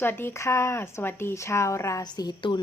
สวัสดีค่ะ สวัสดีชาวราศีตุล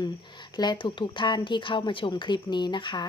และทุกๆทท่านที่เข้ามาชมคลิปนี้นะคะ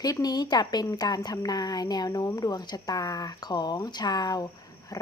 คลิปนี้จะเป็นการทำนายแนวโน้มดวงชะตาของชาว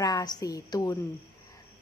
ราศีตุล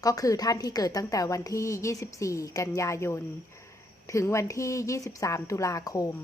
ก็คือท่านที่เกิดตั้งแต่วันที่ 24 กันยายน ถึงวันที่ 23 ตุลาคม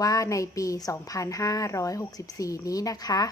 ว่าในปี 2564 นี้นะคะ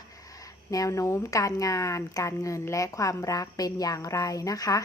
แนวโน้มการงาน การเงินและความรักเป็นอย่างไรนะคะ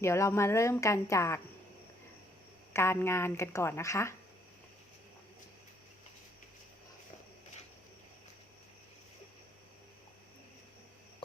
เดี๋ยวเรามาเริ่มกันจากการงานกันก่อนนะคะ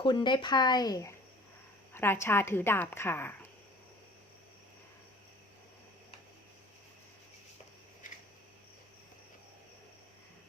คุณได้ไพ่ ราชาถือดาบค่ะ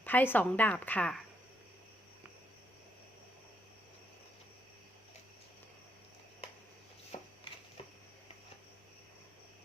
ไพ่สองดาบค่ะ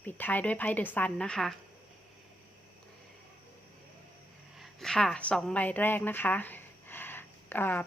ปิดท้ายด้วยไพ่เดอะซันนะคะ ค่ะสองใบแรกนะคะ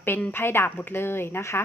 เป็นไพ่ดาบหมดเลยนะคะ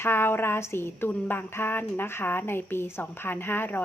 ชาวราศีตุลบางท่านนะคะ ในปี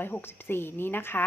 2564 นี้นะคะ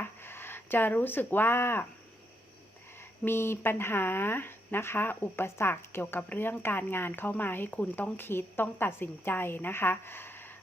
จะรู้สึกว่ามีปัญหานะคะ อุปสรรคเกี่ยวกับเรื่องการงานเข้ามาให้คุณต้องคิดต้องตัดสินใจนะคะ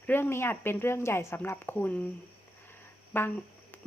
เรื่องนี้อาจเป็นเรื่องใหญ่สำหรับคุณ บาง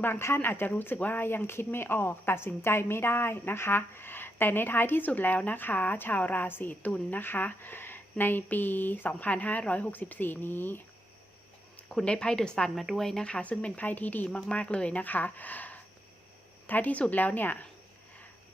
บางท่านอาจจะรู้สึกว่ายังคิดไม่ออกตัดสินใจไม่ได้นะคะ แต่ในท้ายที่สุดแล้วนะคะ ชาวราศีตุลนนะคะ ในปี 2564 นี้ คุณได้ไพ่เดอะซันมาด้วยนะคะ ซึ่งเป็นไพ่ที่ดีมากๆเลยนะคะ ท้ายที่สุดแล้วเนี่ย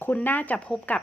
คุณน่าจะพบกับ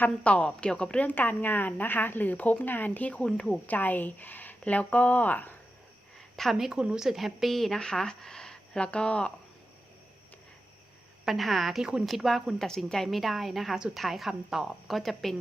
คำตอบเกี่ยวกับเรื่องการงานนะคะ หรือพบงานที่คุณถูกใจแล้วก็ ทำให้คุณรู้สึกแฮปปี้นะคะ แล้วก็ ปัญหาที่คุณคิดว่าคุณตัดสินใจไม่ได้นะคะ สุดท้ายคำตอบก็จะเป็น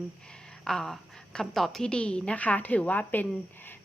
คำตอบที่ดีนะคะ ถือว่าเป็น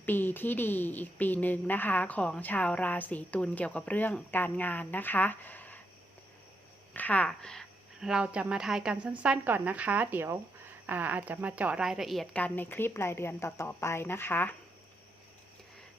ปีที่ดีอีกปีหนึ่งนะคะ ของชาวราศีตุลเกี่ยวกับเรื่องการงานนะคะ ค่ะ เราจะมาทายกันสั้นๆก่อนนะคะ เดี๋ยวอาอาจจะมาเจาะรายละเอียดกันในคลิปรายเดือนต่อๆไปนะคะ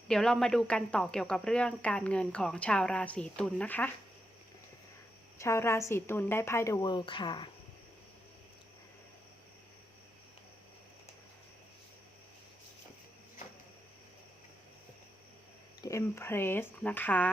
เดี๋ยวเรามาดูกันต่อเกี่ยวกับเรื่องการเงินของชาวราศีตุลนะคะ ชาวราศีตุลได้ไพ่ The World ค่ะ The Empress นะคะ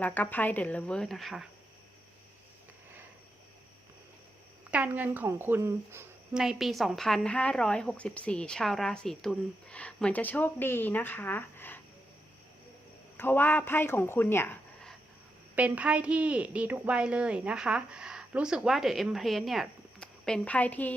แล้วก็ไพ่ The Lover นะคะ การเงินของคุณในปี 2564 ชาวราศีตุลเหมือนจะโชคดีนะคะ เพราะว่าไพ่ของคุณเนี่ย เป็นไพ่ที่ดีทุกใบเลยนะคะ รู้สึกว่า The Empress เนี่ย เป็นไพ่ที่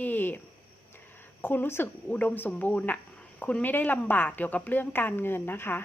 คุณรู้สึกอุดมสมบูรณ์อะคุณไม่ได้ลำบากเกี่ยวกับเรื่องการเงินนะคะ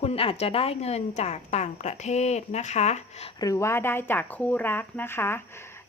คุณอาจจะได้เงินจากต่างประเทศนะคะ หรือว่าได้จากคู่รักนะคะ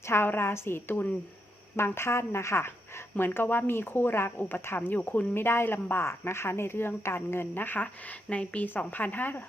ชาวราศีตุลบางท่านนะคะ เหมือนกับว่ามีคู่รักอุปถัมภ์อยู่คุณไม่ได้ลำบากนะคะ ในเรื่องการเงินนะคะ ในปี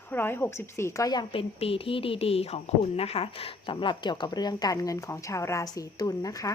2564 ก็ยังเป็นปีที่ดีๆ ของคุณนะคะสำหรับเกี่ยวกับเรื่องการเงินของชาวราศีตุลนะคะ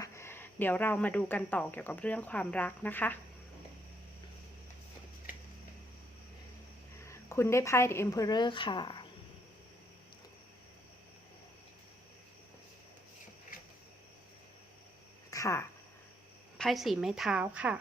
เดี๋ยวเรามาดูกันต่อเกี่ยวกับเรื่องความรักนะคะ คุณได้ไพ่ The Emperor ค่ะ ค่ะไพ่สีไม้เท้าค่ะ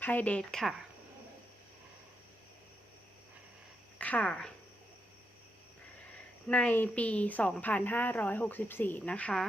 ไพ่เดทค่ะ ค่ะ ในปี 2564 นะคะ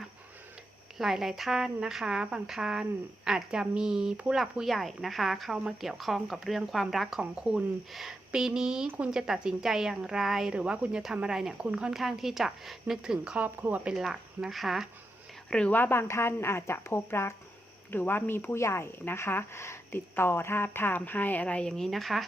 หลาย ๆ ท่านนะคะ บางท่านอาจจะมีผู้หลักผู้ใหญ่นะคะ เข้ามาเกี่ยวข้องกับเรื่องความรักของคุณ ปีนี้คุณจะตัดสินใจอย่างไร หรือว่าคุณจะทำอะไรเนี่ย คุณค่อนข้างที่จะนึกถึงครอบครัวเป็นหลักนะคะ หรือว่าบางท่านอาจจะพบรัก หรือว่ามีผู้ใหญ่นะคะ ติดต่อทาบทามให้อะไรอย่างนี้นะคะ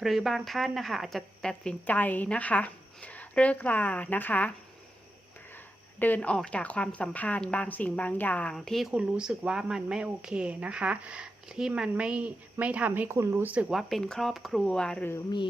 หรือบางท่านนะคะอาจจะตัดสินใจนะคะเลิกลานะคะ เดินออกจากความสัมพันธ์บางสิ่งบางอย่าง ที่คุณรู้สึกว่ามันไม่โอเคนะคะ ที่มันไม่ไม่ทำให้คุณรู้สึกว่าเป็นครอบครัวหรือมี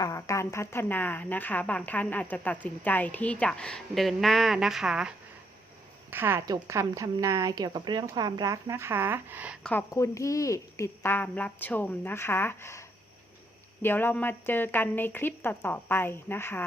อการพัฒนานะคะ บางท่านอาจจะตัดสินใจที่จะเดินหน้านะคะค่ะจบคำทำนายเกี่ยวกับเรื่องความรักนะคะ ขอบคุณที่ติดตามรับชมนะคะ เดี๋ยวเรามาเจอกันในคลิปต่อๆไปนะคะ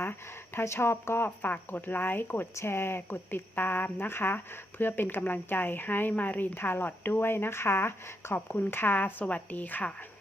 ถ้าชอบก็ฝากกดไลค์ กดแชร์ กดติดตามนะคะ เพื่อเป็นกำลังใจให้มารีนทาร์ลอดด้วยนะคะ ขอบคุณค่ะ สวัสดีค่ะ